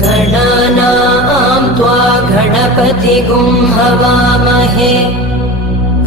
गणानाम् त्वा गणपतिगुं हवामहे।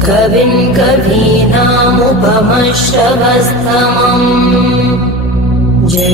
कविन् कवीनामुपमश्रवस्तमम्।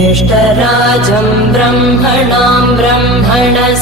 ज्येष्ठराजम् ब्रह्मणाम् ब्रह्मणस्पदपान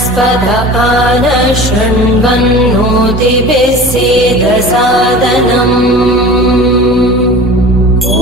शृण्वन्नोतिभिः सीदसादनम्। ओ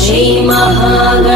श्रीमहाग